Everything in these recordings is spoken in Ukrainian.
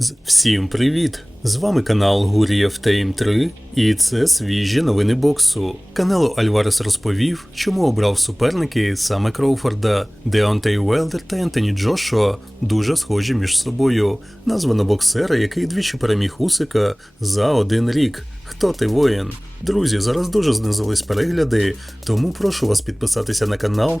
З- Всім привіт! З вами канал Гурієв Тейм 3, і це свіжі новини боксу. Канело Альварес розповів, чому обрав суперники саме Кроуфорда. Деонтей Уелдер та Ентоні Джошуа дуже схожі між собою. Названо боксера, який двічі переміг Усика за один рік. Хто ти воїн? Друзі, зараз дуже знизились перегляди, тому прошу вас підписатися на канал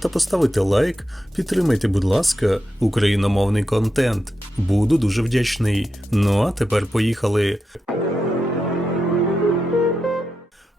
та поставити лайк. Підтримайте, будь ласка, україномовний контент. Буду дуже вдячний. Ну а тепер поїхали.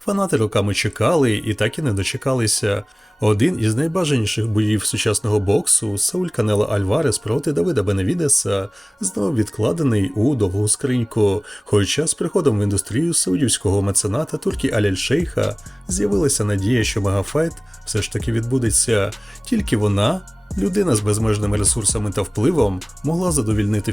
Фанати роками чекали і так і не дочекалися. Один із найбажаніших боїв сучасного боксу Сауль Канело Альварес проти Давида Беневідеса знову відкладений у довгу скриньку. Хоча з приходом в індустрію саудівського мецената Туркі Аляль Шейха з'явилася надія, що мегафайт все ж таки відбудеться. Тільки вона Людина з безмежними ресурсами та впливом могла задовільнити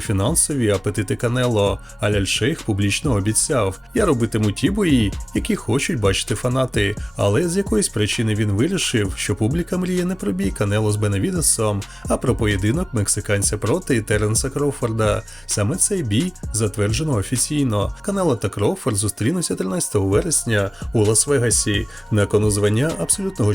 фінансові апетити Канело. Аляль-Шейх публічно обіцяв: я робитиму ті бої, які хочуть бачити фанати. Але з якоїсь причини він вирішив, що публіка мріє не про бій Канело з Бенавідесом, а про поєдинок мексиканця проти Теренса Кроуфорда. Саме цей бій затверджено офіційно. Канело та Кроуфорд зустрінуться 13 вересня у Лас-Вегасі на кону звання абсолютного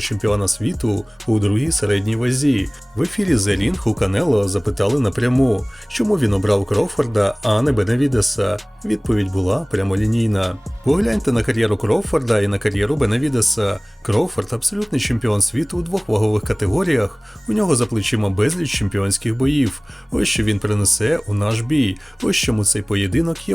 чемпіона світу у другій середній вазі. В ефірі The Ring у Канело запитали напряму, чому він обрав Кроуфорда, а не Бенавідеса. Відповідь була прямолінійна. Погляньте на кар'єру Кроуфорда і на кар'єру Бенавідеса. Кроуфорд абсолютний чемпіон світу у двох вагових категоріях. У нього за плечима безліч чемпіонських боїв. Ось що він принесе у наш бій. Ось чому цей поєдинок є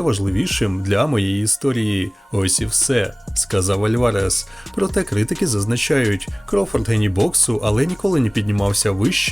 важливішим для моєї історії. Ось і все, сказав Альварес. Проте критики зазначають, Кроуфорд геній боксу, але ніколи не піднімався вище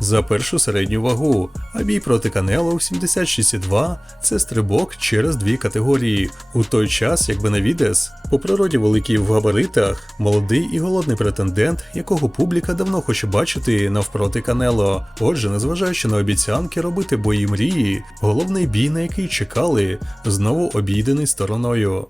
за першу середню вагу. А бій проти Канело в 76,2 – це стрибок через дві категорії. У той час, як Бенавідес, по природі великий в габаритах, молодий і голодний претендент, якого публіка давно хоче бачити навпроти Канело. Отже, незважаючи на обіцянки робити бої мрії, головний бій, на який чекали, знову обійдений стороною.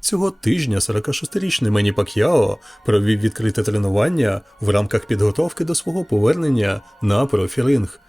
Цього тижня 46-річний Мені Пак'яо провів відкрите тренування в рамках підготовки до свого повернення на профіринг.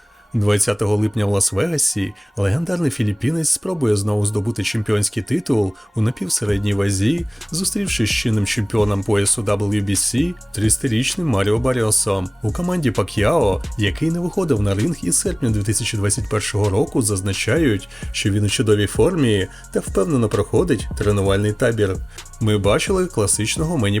20 липня в Лас-Вегасі легендарний філіппінець спробує знову здобути чемпіонський титул у напівсередній вазі, зустрівшись з чинним чемпіоном поясу WBC 30-річним Маріо Баріосом. У команді Пак'яо, який не виходив на ринг із серпня 2021 року, зазначають, що він у чудовій формі та впевнено проходить тренувальний табір. Ми бачили класичного Мені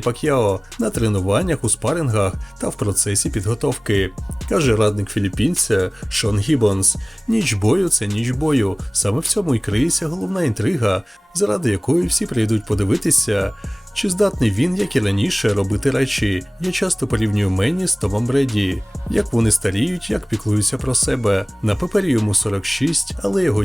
Пак'яо на тренуваннях у спарингах та в процесі підготовки, каже радник філіппінця Шон Гіббонс. Ніч бою це ніч бою. Саме в цьому і криється головна інтрига, заради якої всі прийдуть подивитися. Чи здатний він, як і раніше, робити речі? Я часто порівнюю Мені з Томом Бреді. Як вони старіють, як піклуються про себе. На папері йому 46, але його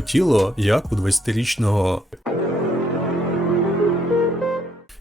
тіло як у 20-річного.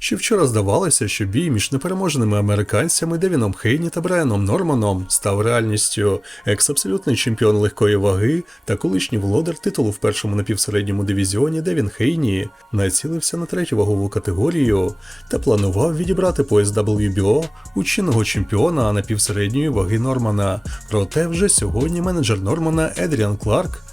Ще вчора здавалося, що бій між непереможеними американцями Девіном Хейні та Брайаном Норманом став реальністю. Екс-абсолютний чемпіон легкої ваги та колишній володар титулу в першому напівсередньому дивізіоні Девін Хейні націлився на третю вагову категорію та планував відібрати пояс WBO у чинного чемпіона напівсередньої ваги Нормана. Проте вже сьогодні менеджер Нормана Едріан Кларк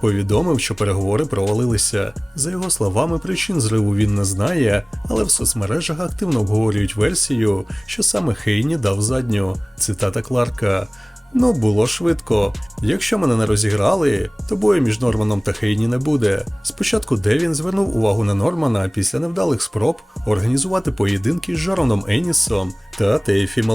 повідомив, що переговори провалилися. За його словами, причин зриву він не знає, але в соцмережах активно обговорюють версію, що саме Хейні дав задню. Цитата Кларка. Ну, було швидко. Якщо мене не розіграли, то бою між Норманом та Хейні не буде. Спочатку Девін звернув увагу на Нормана після невдалих спроб організувати поєдинки з Жароном Енісом та Тейфімо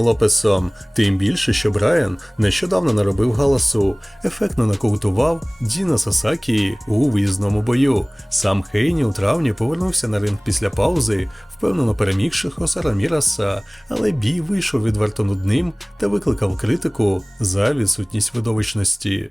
Лопесом. Тим більше, що Брайан нещодавно наробив галасу, ефектно нокаутував Діна Сасакі у виїзному бою. Сам Хейні у травні повернувся на ринг після паузи, впевнено перемігши Хосара Міраса, але бій вийшов відверто нудним та викликав критику за відсутність видовищності.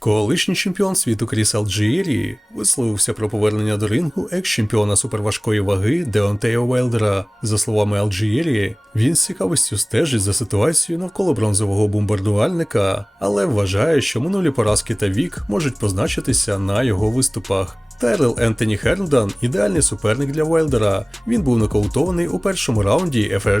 Колишній чемпіон світу Кріс Алджиєрії висловився про повернення до рингу екс-чемпіона суперважкої ваги Деонтея Уайлдера. За словами Алджієрі, він з цікавістю стежить за ситуацією навколо бронзового бомбардувальника, але вважає, що минулі поразки та вік можуть позначитися на його виступах. Тайрел Ентоні Херндан – ідеальний суперник для Вайлдера. Він був нокаутований у першому раунді ефер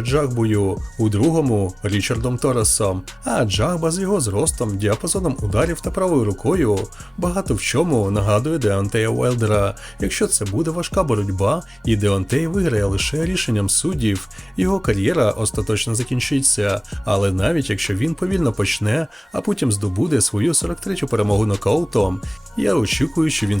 Джагбою, у другому Річардом Торресом. А Джагба з його зростом, діапазоном ударів та правою рукою багато в чому нагадує Деонтея Вайлдера. Якщо це буде важка боротьба, і Деонтей виграє лише рішенням суддів, його кар'єра остаточно закінчиться. Але навіть якщо він повільно почне, а потім здобуде свою 43-ю перемогу нокаутом, я очікую, що він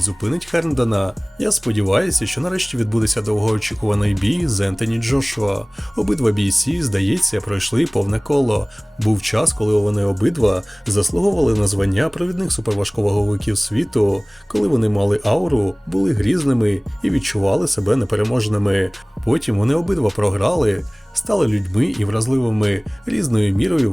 зупинить Херндона. Я сподіваюся, що нарешті відбудеться довгоочікуваний бій з Ентоні Джошуа. Обидва бійці, здається, пройшли повне коло. Був час, коли вони обидва заслуговували на звання провідних суперважковаговиків світу, коли вони мали ауру, були грізними і відчували себе непереможними. Потім вони обидва програли. Стали людьми і вразливими. Різною мірою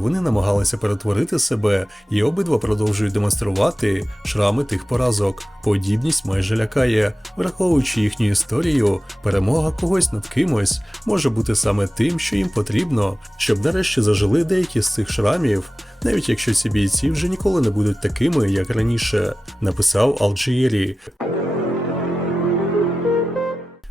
вони намагалися перетворити себе, і обидва продовжують демонструвати шрами тих поразок. Подібність майже лякає, враховуючи їхню історію, перемога когось над кимось може бути саме тим, що їм потрібно, щоб нарешті зажили деякі з цих шрамів, навіть якщо ці бійці вже ніколи не будуть такими, як раніше, написав Алджієрі.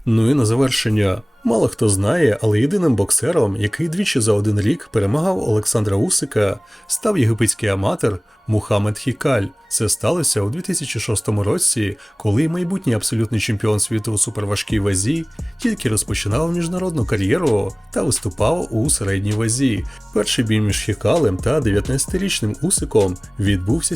Ну і на завершення. Мало хто знає, але єдиним боксером, який двічі за один рік перемагав Олександра Усика, став єгипетський аматор Мухаммед Хікаль. Це сталося у 2006 році, коли майбутній абсолютний чемпіон світу у суперважкій вазі тільки розпочинав міжнародну кар'єру та виступав у середній вазі. Перший бій між Хікалем та 19-річним Усиком відбувся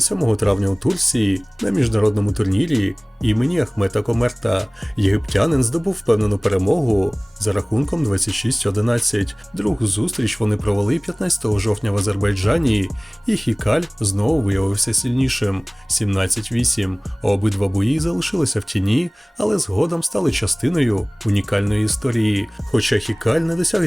7 травня у Турції на міжнародному турнірі імені Ахмета Комерта. Єгиптянин здобув впевнену перемогу за рахунком 26-11. Другу зустріч вони провели 15 жовтня в Азербайджані, і Хікаль знову виявився сильнішим 17-8. Обидва бої залишилися в тіні, але згодом стали частиною унікальної історії. Хоча Хікаль не досяг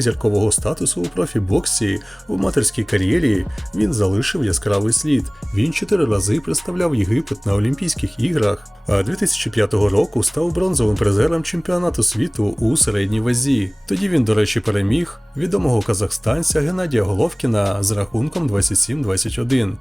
зіркового статусу у профі-боксі, в матерській кар'єрі він залишив яскравий слід. Він чотири рази представляв Єгипет на Олімпійських іграх, а 2005 року став бронзовим призером чемпіонату світу у середній вазі. Тоді він, до речі, переміг відомого казахстанця Геннадія Головкіна з рахунком 27-21.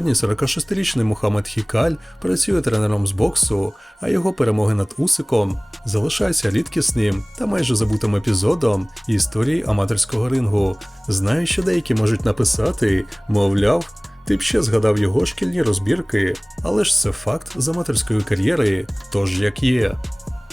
Сьогодні 46-річний Мухаммед Хікаль працює тренером з боксу, а його перемоги над Усиком залишаються рідкісним та майже забутим епізодом історії аматорського рингу. Знаю, що деякі можуть написати, мовляв. Ти б ще згадав його шкільні розбірки, але ж це факт з аматорської кар'єри, тож як є.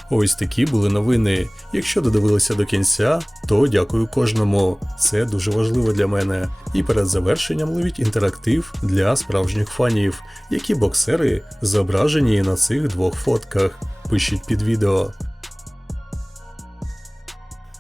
Ось такі були новини. Якщо додивилися до кінця, то дякую кожному. Це дуже важливо для мене. І перед завершенням ловіть інтерактив для справжніх фанів, які боксери зображені на цих двох фотках. Пишіть під відео.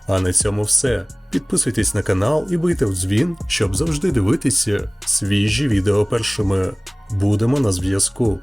А на цьому все. Підписуйтесь на канал і бийте в дзвін, щоб завжди дивитися свіжі відео першими. Будемо на зв'язку.